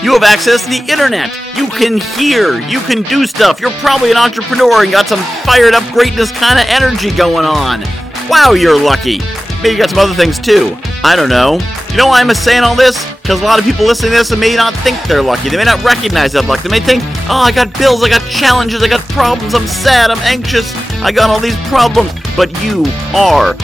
You have access to the internet. You can hear. You can do stuff. You're probably an entrepreneur and got some fired up greatness kind of energy going on. Wow, you're lucky. Maybe you got some other things too. I don't know. You know why I'm saying all this? Because a lot of people listening to this may not think they're lucky. They may not recognize that luck. They may think, oh, I got bills, I got challenges, I got problems, I'm sad, I'm anxious, I got all these problems. But you are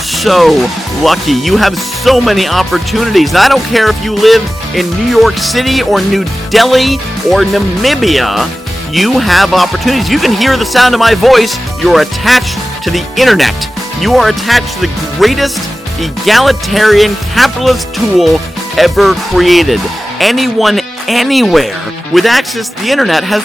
so lucky. You have so many opportunities. And I don't care if you live in New York City or New Delhi or Namibia, you have opportunities. You can hear the sound of my voice. You're attached to the internet. You are attached to the greatest egalitarian capitalist tool ever created. Anyone, anywhere, with access to the internet has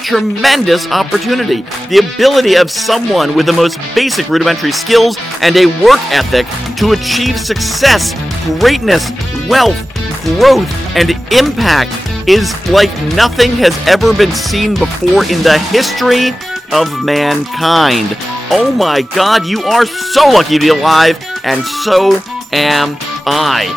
tremendous opportunity. The ability of someone with the most basic rudimentary skills and a work ethic to achieve success, greatness, wealth, growth, and impact is like nothing has ever been seen before in the history of mankind. Oh my god, you are so lucky to be alive, and so am I.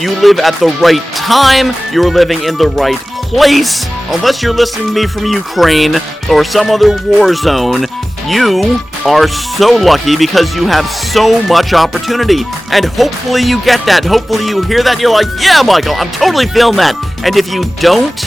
You live at the right time, you're living in the right place. Unless you're listening to me from Ukraine or some other war zone, you are so lucky because you have so much opportunity. And hopefully you get that. Hopefully you hear that you're like, yeah, Michael, I'm totally feeling that. And if you don't,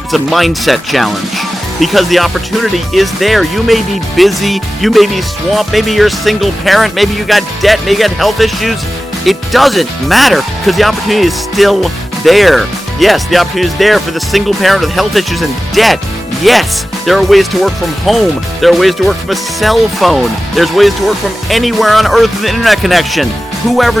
it's a mindset challenge because the opportunity is there. You may be busy, you may be swamped, maybe you're a single parent, maybe you got debt, maybe you got health issues. It doesn't matter because the opportunity is still there. Yes, the opportunity is there for the single parent with health issues and debt. Yes, there are ways to work from home. There are ways to work from a cell phone. There's ways to work from anywhere on earth with an internet connection. Whoever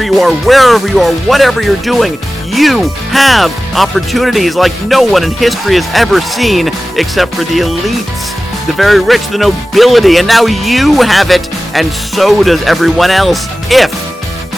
you are, wherever you are, whatever you're doing, you have opportunities like no one in history has ever seen except for the elites, the very rich, the nobility, and now you have it, and so does everyone else. If,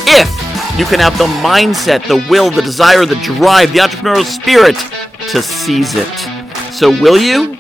if you can have the mindset, the will, the desire, the drive, the entrepreneurial spirit to seize it. So, will you?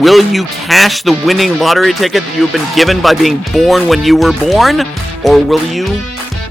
Will you cash the winning lottery ticket that you've been given by being born when you were born? Or will you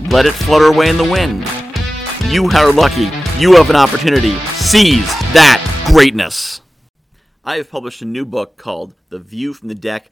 let it flutter away in the wind? You are lucky. You have an opportunity. Seize that greatness. I have published a new book called The View from the Deck